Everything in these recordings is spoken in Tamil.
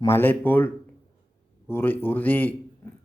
மலைபோல் உறு உறுதி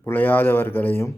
புலையாதவர்களையும்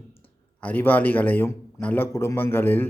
அறிவாளிகளையும் நல்ல குடும்பங்களில்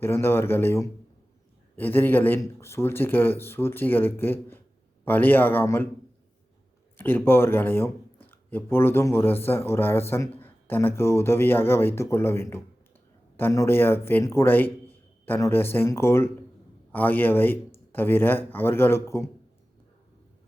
பிறந்தவர்களையும் எதிரிகளின் சூழ்ச்சிகள் சூழ்ச்சிகளுக்கு பலியாகாமல் இருப்பவர்களையும் எப்பொழுதும் ஒரு அரச ஒரு அரசன் தனக்கு உதவியாக வைத்து கொள்ள வேண்டும். தன்னுடைய வெண்குடை தன்னுடைய செங்கோல் ஆகியவை தவிர அவர்களுக்கும்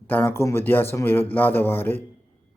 தனக்கும் வித்தியாசம் இல்லாதவாறு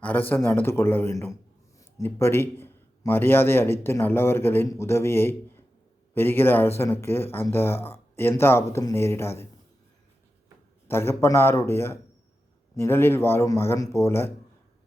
அரசன் நடந்து கொள்ள வேண்டும். இப்படி மரியாதை அளித்து நல்லவர்களின் உதவியை பெறுகிற அரசனுக்கு அந்த எந்த ஆபத்தும் நேரிடாது. தகப்பனாருடைய நிழலில் வாழும் மகன் போல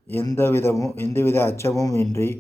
எந்த விதமும் எந்தவித அச்சமும் இன்றி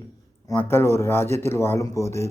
மக்கள் ஒரு ராஜ்யத்தில் வாழும்போது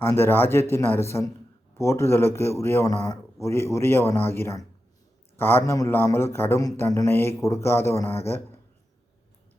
அந்த ராஜ்யத்தின் அரசன் போற்றுதலுக்கு உரியவனா உரி உரியவனாகிறான். காரணமில்லாமல் கடும் தண்டனையை கொடுக்காதவனாக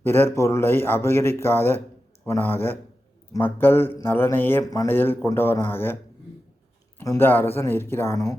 பிறர் பொருளை அபகரிக்காதவனாக மக்கள் நலனையே மனதில் கொண்டவனாக இந்த அரசன் இருக்கிறானோ?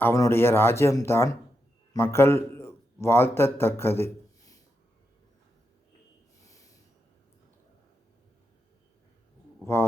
அவனுடைய ராஜ்யம்தான் மக்கள் வாழ்த்தத்தக்கது. வா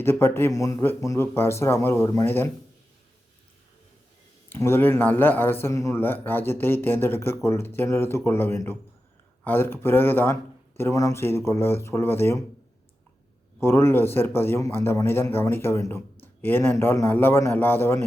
இது பற்றி முன்பு முன்பு பரசுராமர் ஒரு மனிதன் முதலில் நல்ல அரசனுள்ள ராஜ்யத்தை தேர்ந்தெடுக்க கொள் தேர்ந்தெடுத்து கொள்ள வேண்டும். அதற்கு பிறகுதான் திருமணம் செய்து கொள்ள சொல்வதையும் பொருள் சேர்ப்பதையும் அந்த மனிதன் கவனிக்க வேண்டும். ஏனென்றால் நல்லவன் அல்லாதவன்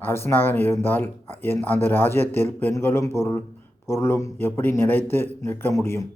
அரசனாக இருந்தால் என் அந்த ராஜ்யத்தில் பெண்களும் பொருள் பொருளும் எப்படி நிலைத்து நிற்க முடியும்?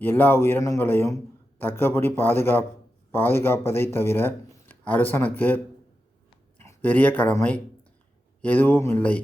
எல்லா உயிரினங்களையும் தக்கபடி பாதுகாப்பு பாதுகாப்பதை தவிர அரசனுக்கு பெரிய கடமை எதுவும் இல்லை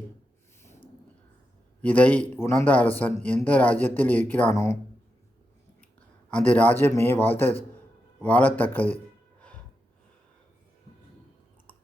இதை உணர்ந்த அரசன் எந்த ராஜ்யத்தில் இருக்கிறானோ அந்த ராஜ்யமே வாழ்த்த வாழத்தக்கது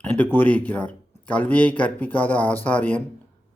என்று கூறியிருக்கிறார். கல்வியை கற்பிக்காத ஆசாரியன்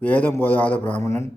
வேதம் போதாத பிராமணன்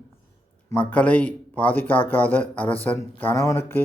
மக்களை பாதுகாக்காத அரசன் கணவனுக்கு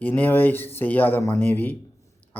இணைவை செய்யாத மனைவி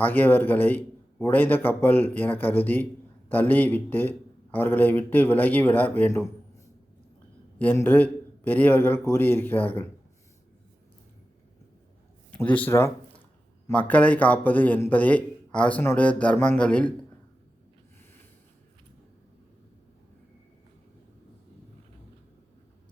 ஆகியவர்களை உடைந்த கப்பல் என கருதி தள்ளிவிட்டு அவர்களை விட்டு விலகிவிட வேண்டும் என்று பெரியவர்கள் கூறியிருக்கிறார்கள். யுதிஷ்டிரா மக்களை காப்பது என்பதே அரசனுடைய தர்மங்களில்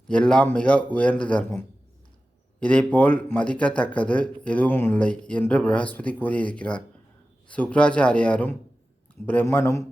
எல்லாம் மிக உயர்ந்த தர்மம். இதேபோல் மதிக்கத்தக்கது எதுவும் இல்லை என்று பிரகஸ்பதி கூறியிருக்கிறார். சுக்ராச்சாரியாரும் பிரம்மனும்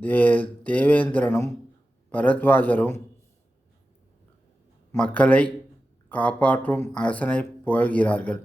தே தேவேந்திரனும் பரத்வாஜரும் மக்களை காப்பாற்றும் அரசனை புகழ்கிறார்கள்.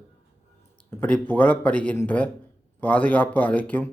இப்படி புகழப்படுகின்ற பாதுகாப்பு அளிக்கும்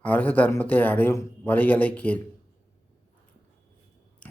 அரச தர்மத்தை அடையும் வழிகளை கேள்.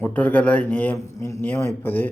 ஒற்றர்களை நியமி நியமிப்பது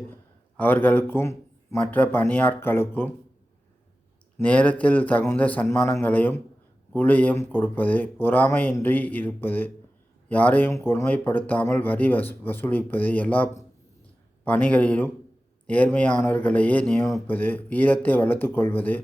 அவர்களுக்கும் மற்ற பணியாட்களுக்கும் நேரத்தில் தகுந்த சன்மானங்களையும் கூலியும் கொடுப்பது பொறாமையின்றி இருப்பது யாரையும் கொடுமைப்படுத்தாமல் வரி வசூ வசூலிப்பது எல்லா பணிகளிலும் நேர்மையானவர்களையே நியமிப்பது வீரத்தை வளர்த்து கொள்வது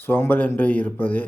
சோம்பலின்றி இருப்பது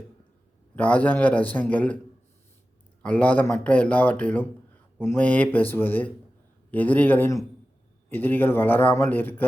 இராஜாங்க ரசங்கள் அல்லாத மற்ற எல்லாவற்றிலும் உண்மையே பேசுவது எதிரிகளின் எதிரிகள் வளராமல் இருக்க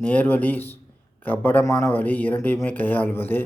நேர்வழி கபடமான வழி இரண்டையுமே கையாள்வது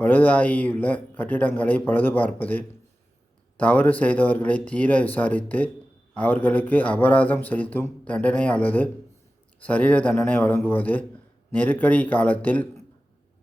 பழுதாகியுள்ள கட்டிடங்களை பழுது பார்ப்பது தவறு செய்தவர்களை தீர விசாரித்து அவர்களுக்கு அபராதம் செலுத்தும் தண்டனை அல்லது சரீர தண்டனை வழங்குவது நெருக்கடி காலத்தில்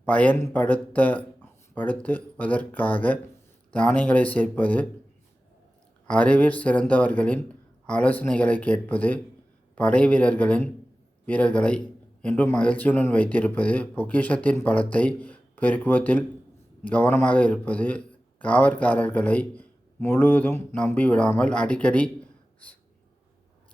பயன்படுத்த படுத்துவதற்காக தானியங்களை சேர்ப்பது அறிவில் சிறந்தவர்களின் ஆலோசனைகளை கேட்பது படை வீரர்களின் வீரர்களை என்றும் மகிழ்ச்சியுடன் வைத்திருப்பது பொக்கிஷத்தின் பலத்தை பெருக்குவதில் கவனமாக இருப்பது காவற்காரர்களை முழுவதும் நம்பிவிடாமல் அடிக்கடி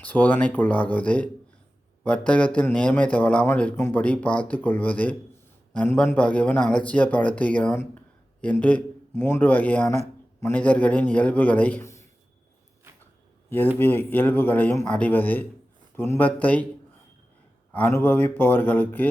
சோதனைக்குள்ளாகுவது வர்த்தகத்தில் நேர்மை தவறாமல் இருக்கும்படி பார்த்து கொள்வது நண்பன் பகைவன் அலட்சியப்படுத்துகிறான் என்று மூன்று வகையான மனிதர்களின் இயல்புகளை இயல்பு இயல்புகளையும் அடைவது துன்பத்தை அனுபவிப்பவர்களுக்கு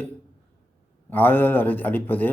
ஆறுதல் அளி அளிப்பது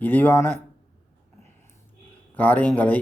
இழிவான காரியங்களை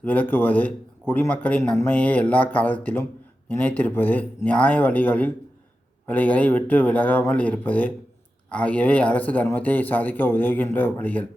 விளக்குவது குடிமக்களின் நன்மையை எல்லா காலத்திலும் நினைத்திருப்பது நியாய வழிகளில் வழிகளை விட்டு விலகாமல் இருப்பது ஆகியவை அரசு தர்மத்தை சாதிக்க உதவுகின்ற வழிகள்.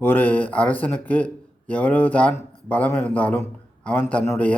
ஒரு அரசனுக்கு எவ்வளவுதான் பலம் இருந்தாலும் அவன் தன்னுடைய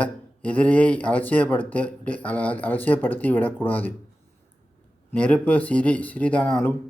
எதிரியை அலட்சியப்படுத்த அலட்சியப்படுத்தி விடக்கூடாது. நெருப்பு சிறி சிறிதானாலும்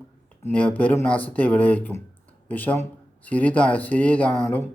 பெரும் நாசத்தை விளைவிக்கும். விஷம் சிறிதா சிறிதானாலும்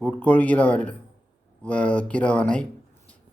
உட்கொள்கிறவனை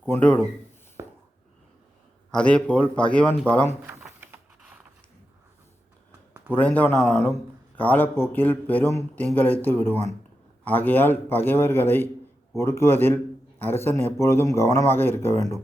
கொன்றுவிடும். அதேபோல் பகைவன் பலம் குறைந்தவனானாலும் காலப்போக்கில் பெரும் தீங்கிழைத்து விடுவான். ஆகையால் பகைவர்களை ஒடுக்குவதில் அரசன் எப்பொழுதும் கவனமாக இருக்க வேண்டும்.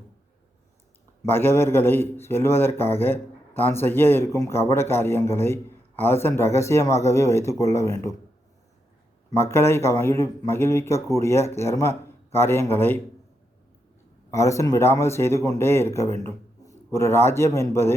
பகைவர்களை வெல்வதற்காக தான் செய்ய இருக்கும் கபட காரியங்களை அரசன் ரகசியமாகவே வைத்து கொள்ள வேண்டும். மக்களை மகிழ் மகிழ்விக்கக்கூடிய தர்ம காரியங்களை அரசன் விடாமல் செய்து கொண்டே இருக்க வேண்டும். ஒரு ராஜ்யம் என்பது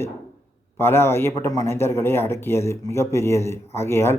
பல வகைப்பட்ட மனிதர்களை அடக்கியது மிகப்பெரியது. ஆகையால்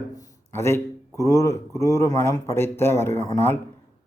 அதை குரூர குரூர மனம் படைத்தவர்களால்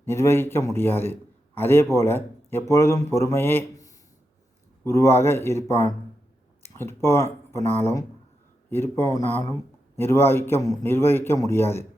நிர்வகிக்க முடியாது. அதே போல எப்பொழுதும் பொறுமையே உருவாக இருப்பான் இருப்பவனாலும் இருப்பவனாலும் நிர்வகிக்க நிர்வகிக்க முடியாது.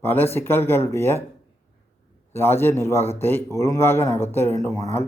பல சிக்கல்களுடைய ராஜ்ய நிர்வாகத்தை ஒழுங்காக நடத்த வேண்டுமானால்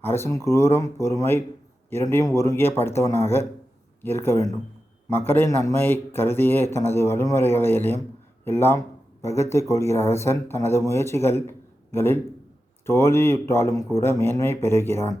அரசன் குரூரம் பொறுமை இரண்டையும் ஒருங்கே படுத்தவனாக இருக்க வேண்டும். மக்களின் நன்மையை கருதியே தனது வழிமுறைகளையும் எல்லாம் வகுத்து கொள்கிற அரசன் தனது முயற்சிகளில் தோல்வியுற்றாலும் கூட மேன்மை பெறுகிறான்.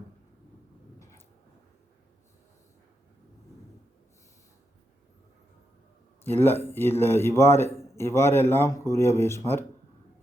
இல்லை இல்லை இவ்வாறு இவ்வாறெல்லாம் கூறிய பீஷ்மர்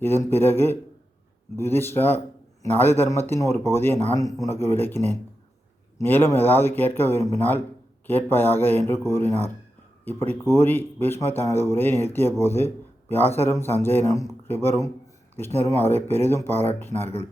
இதன் பிறகு துதிஷ்டா நாதி தர்மத்தின் ஒரு பகுதியை நான் உனக்கு விளக்கினேன். மேலும் ஏதாவது கேட்க விரும்பினால் கேட்பாயாக என்று கூறினார். இப்படி கூறி பீஷ்மர் தனது உரையை நிறுத்திய போது வியாசரும் சஞ்சயனும் கிருபரும் கிருஷ்ணரும் அவரை பெரிதும் பாராட்டினார்கள்.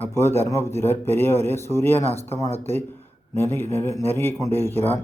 அப்போது தர்மபுத்திரர் பெரியவரே சூரியன் அஸ்தமனத்தை நெருங்கி நெருங்கி கொண்டிருக்கிறான்.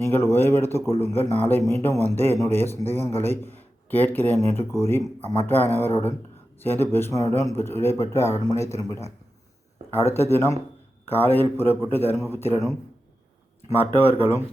நீங்கள் ஓய்வெடுத்து கொள்ளுங்கள். நாளை மீண்டும் வந்து என்னுடைய சந்தேகங்களை கேட்கிறேன் என்று கூறி மற்ற அனைவருடன் சேர்ந்து பீஷ்மருடன் விடைபெற்று அரண்மனை திரும்பினார். அடுத்த தினம் காலையில் புறப்பட்டு தர்மபுத்திரனும் மற்றவர்களும்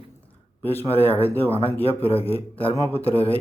பீஷ்மரை அடைந்து வணங்கிய பிறகு தர்மபுத்திரரை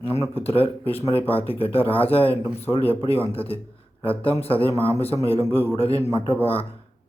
தர்மபுத்திரர் பீஷ்மரை பார்த்து கேட்ட ராஜா என்றும் சொல் எப்படி வந்தது? இரத்தம் சதை மாமிசம் எலும்பு உடலின் மற்ற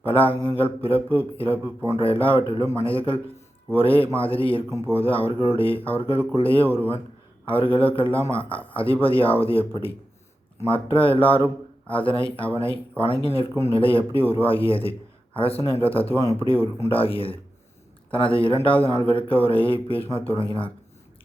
பல அங்கங்கள் பிறப்பு இறப்பு போன்ற எல்லாவற்றிலும் மனிதர்கள் ஒரே மாதிரி இருக்கும்போது அவர்களுடைய அவர்களுக்குள்ளேயே ஒருவன் அவர்களுக்கெல்லாம் அதிபதியாவது எப்படி? மற்ற எல்லாரும் அதனை அவனை வணங்கி நிற்கும் நிலை எப்படி உருவாகியது? அரசன் என்ற தத்துவம் எப்படி உண்டாகியது? தனது இரண்டாவது நாள் விளக்க உரையை பீஷ்மர் தொடங்கினார்.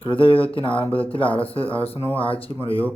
கிருதயுதத்தின் ஆரம்பத்தில் அரசு அரசனோ ஆட்சி முறையோ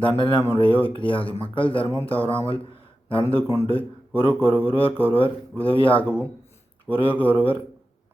தண்டனை முறையோ கிடையாது. மக்கள் தர்மம் தவறாமல் நடந்து கொண்டு ஒருவருக்கு ஒருவருக்கொருவர் உதவியாகவும் ஒருவருக்கொருவர்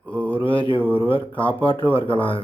ஒருவரை ஒருவர் காப்பாற்றுவர்களாக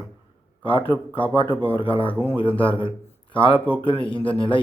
காற்று காப்பாற்றுபவர்களாகவும் இருந்தார்கள். காலப்போக்கில் இந்த நிலை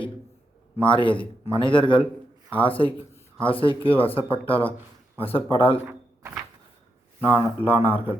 மாறியது. மனிதர்கள் ஆசை ஆசைக்கு வசப்பட்டால் வசப்படால் லானார்கள்.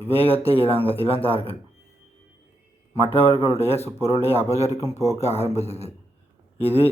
விவேகத்தை இழந்த இழந்தார்கள். மற்றவர்களுடைய பொருளை அபகரிக்கும் போக்கு ஆரம்பித்தது. இது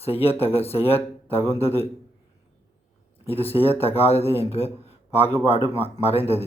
செய்யத்தக செய்ய தகுந்தது இது செய்யத்தகாதது என்ற பாகுபாடு ம மறைந்தது.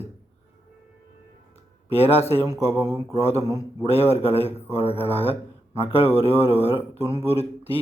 பேராசையும் கோபமும் குரோதமும் உடையவர்களாக மக்கள் ஒருவொருவர் துன்புறுத்தி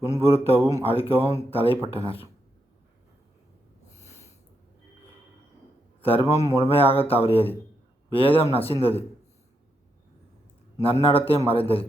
துன்புறுத்தவும் அழிக்கவும் தலைப்பட்டனர். தர்மம் முழுமையாக தவறியது. வேதம் நசிந்தது. நன்னடத்தை மறைந்தது.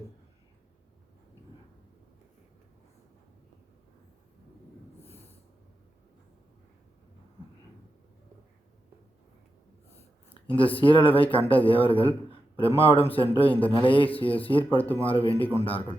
இந்த சீரழிவை கண்ட தேவர்கள் பிரம்மாவிடம் சென்று இந்த நிலையை சீ சீர்படுத்துமாறு வேண்டிக் கொண்டார்கள்.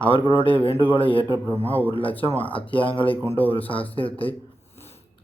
அவர்களுடைய வேண்டுகோளை ஏற்ற பிரம்மா ஒரு லட்சம் அத்தியாயங்களை கொண்ட ஒரு சாஸ்திரத்தை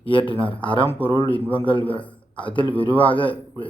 இயற்றினார். அறம் பொருள் இன்பங்கள் அதில் விரிவாக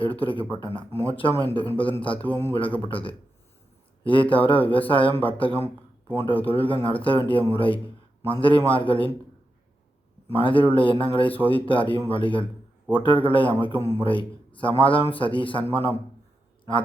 எடுத்துரைக்கப்பட்டன. மோட்சம் என்பதன் தத்துவமும் விளக்கப்பட்டது. இதை தவிர விவசாயம் வர்த்தகம் போன்ற தொழில்கள் நடத்த வேண்டிய முறை மந்திரிமார்களின் மனதில் உள்ள எண்ணங்களை சோதித்து அறியும் வழிகள். ஒற்றர்களை அமைக்கும் முறை சமாதானம் சதி சன்மானம்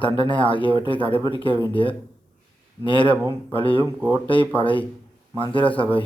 தண்டனை ஆகியவற்றை கடைபிடிக்க வேண்டிய நேரமும் வழியும் கோட்டை படை மந்திர சபை.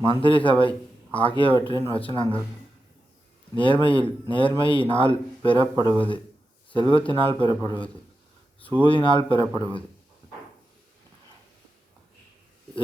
மந்திரி சபை ஆகியவற்றின் வச்சனங்கள் நேர்மையில் நேர்மையினால் பெறப்படுவது செல்வத்தினால் பெறப்படுவது சூதினால் பெறப்படுவது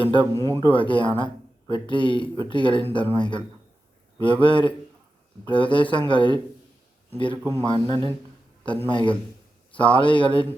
என்ற மூன்று வகையான வெற்றி வெற்றிகளின் தன்மைகள். வெவ்வேறு பிரதேசங்களில் இருக்கும் மன்னனின் தன்மைகள் சாலைகளின்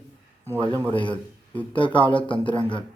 வழிமுறைகள் யுத்த கால தந்திரங்கள்.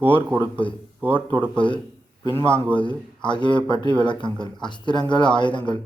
போர் கொடுப்பது போர் தொடுப்பது பின்வாங்குவது ஆகியவை பற்றி விளக்கங்கள் அஸ்திரங்கள் ஆயுதங்கள்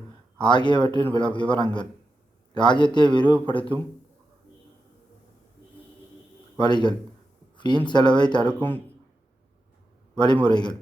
ஆகியவற்றின் வில விவரங்கள். ராஜ்யத்தை விரிவுபடுத்தும் வழிகள். வீண் செலவை தடுக்கும் வழிமுறைகள்.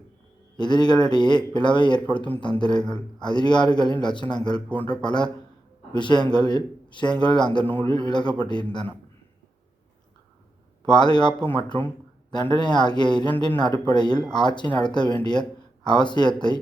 எதிரிகளிடையே பிளவை ஏற்படுத்தும் தந்திரங்கள் அதிகாரிகளின் லட்சணங்கள் போன்ற பல விஷயங்களில் விஷயங்கள் அந்த நூலில் விளக்கப்பட்டிருந்தன. பாதுகாப்பு மற்றும் தண்டனை ஆகிய இரண்டின் அடிப்படையில் ஆட்சி நடத்த வேண்டிய அவசியத்தை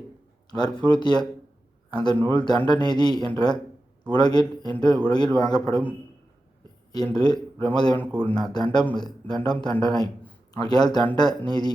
வற்புறுத்திய அந்த நூல் தண்டநீதி என்ற உலகில் என்று உலகில் வழங்கப்படும் என்று பிரம்மதேவன் கூறினார். தண்டம் தண்டம் தண்டனை. ஆகையால் தண்ட நீதி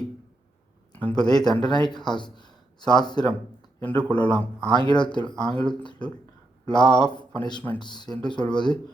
என்பதை தண்டனை சாஸ் சாஸ்திரம் என்று கொள்ளலாம். ஆங்கிலத்தில் ஆங்கிலத்தில் லா ஆஃப் பனிஷ்மெண்ட்ஸ் என்று சொல்வது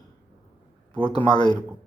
பொருத்தமாக இருக்கும்.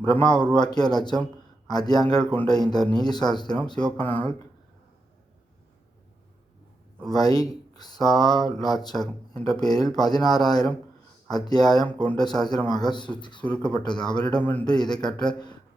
பிரம்மா உருவாக்கிய லட்சம் அத்தியாயங்கள் கொண்ட இந்த நீதி சாஸ்திரம் சிவப்பனால் வைசாலாட்சகம் என்ற பெயரில் பதினாறாயிரம் அத்தியாயம் கொண்ட சாஸ்திரமாக சுருக்கப்பட்டது. அவரிடமிருந்து இதை கற்ற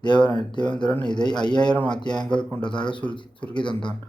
தேவரன் தேவேந்திரன் இதை ஐயாயிரம் அத்தியாயங்கள் கொண்டதாக சுருக்கி சுருக்கி தந்தான்.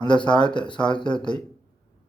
அந்த சாரத்தை சாஸ்திரத்தை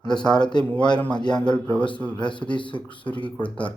அந்த சாரத்தை மூவாயிரம் அத்தியாயங்கள் பிரபஸ் பிரசுதி சுருக்கி கொடுத்தார்.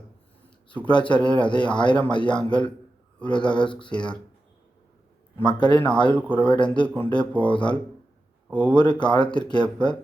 சுக்ராச்சாரியர் அதை ஆயிரம் அதியாங்கள் உள்ளதாக செய்தார். மக்களின் ஆயுள் குறைவடைந்து கொண்டே போவதால் ஒவ்வொரு காலத்திற்கேற்ப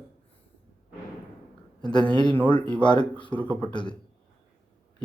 இந்த நீதி நூல் இவ்வாறு சுருக்கப்பட்டது.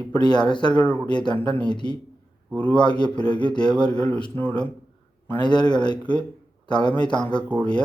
இப்படி அரசர்களுடைய தண்ட நீதி உருவாகிய பிறகு தேவர்கள் விஷ்ணுவிடம் மனிதர்களுக்கு தலைமை தாங்கக்கூடிய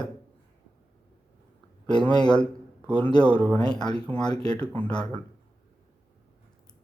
பெருமைகள் பொருந்திய ஒருவனை அளிக்குமாறு கேட்டுக்கொண்டார்கள்.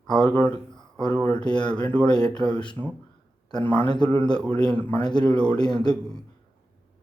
அவர்கள் அவர்களுடைய வேண்டுகோளை ஏற்ற விஷ்ணு தன் மனதிலுள்ள ஒளியில் மனதிலுள்ள ஒளியிலிருந்து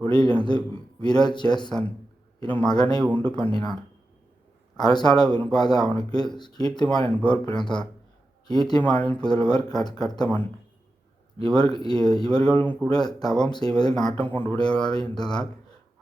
ஒளியிலிருந்து விரச்சேசன் எனும் மகனை உண்டு பண்ணினார். அரசாள விரும்பாத அவனுக்கு கீர்த்திமான் என்பவர் பிறந்தார். கீர்த்திமானின் புதல்வர் கர்த்தமன். இவர் இவர்களும் கூட தவம் செய்வதில் நாட்டம் கொண்டுடையவராக இருந்ததால்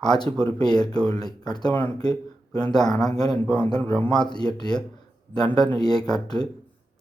ஆட்சி பொறுப்பை ஏற்கவில்லை. கர்த்தமனுக்கு பிறந்த அனங்கன் என்பவன்தான் பிரம்மா இயற்றிய தண்ட நெறியை கற்று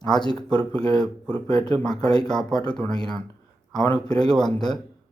ஆட்சிக்கு பொறுப்பு பொறுப்பேற்று மக்களை காப்பாற்ற தொடங்கினான். அவனுக்கு பிறகு வந்த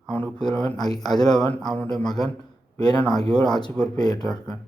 அவனுக்கு புதல்வன் அதிலவன் அவனுடைய மகன் வேணன் ஆகியோர் ஆட்சி பொறுப்பை ஏற்றார்கள்.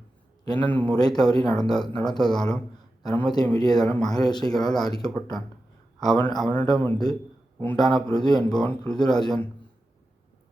என்னன் முறை தவறி நடந்த நடந்ததாலும் தர்மத்தை மீறியதாலும் மகரிஷிகளால் அடிக்கப்பட்டான் அவன் அவனிடமிருந்து உண்டான பிருது என்பவன் பிருதுராஜன்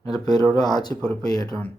என்ற பெயரோடு ஆட்சி பொறுப்பை ஏற்றான்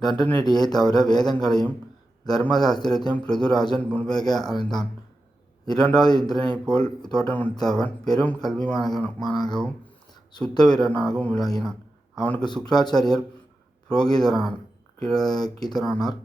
தண்டநெடியை தவிர வேதங்களையும் தர்மசாஸ்திரத்தையும் பிருதுராஜன் முன்பாக அறிந்தான் இரண்டாவது இந்திரனைப் போல் தோற்றமளித்த அவன் பெரும் கல்விமானாகவும் சுத்த வீரனாகவும் விளங்கினான். அவனுக்கு சுக்ராச்சாரியர் புரோகிதரானார் கீதரானார்.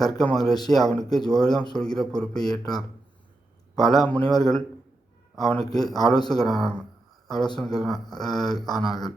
கர்க்க மகரிஷி அவனுக்கு ஜோதிடம் சொல்கிற பொறுப்பை ஏற்றார். பல முனிவர்கள் அவனுக்கு ஆலோசகரான ஆலோசகர் ஆனார்கள்.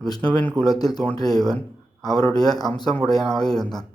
விஷ்ணுவின் குலத்தில் தோன்றிய இவன் அவருடைய அம்சம் உடையனாக இருந்தான்.